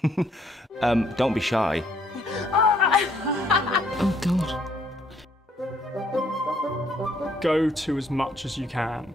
um, don't be shy. oh, God. Go to as much as you can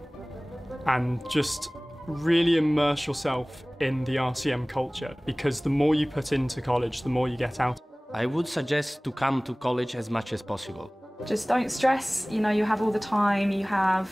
and just really immerse yourself in the RCM culture because the more you put into college, the more you get out. I would suggest to come to college as much as possible. Just don't stress, you know, you have all the time, you have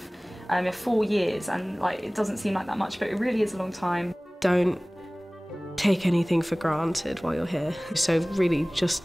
um, four years and like it doesn't seem like that much, but it really is a long time. Don't take anything for granted while you're here. So really just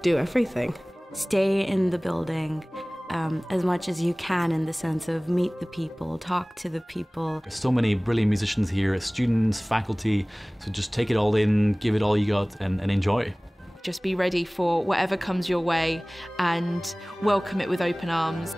do everything. Stay in the building, um, as much as you can in the sense of meet the people, talk to the people. There's so many brilliant musicians here, students, faculty, so just take it all in, give it all you got and, and enjoy. Just be ready for whatever comes your way and welcome it with open arms.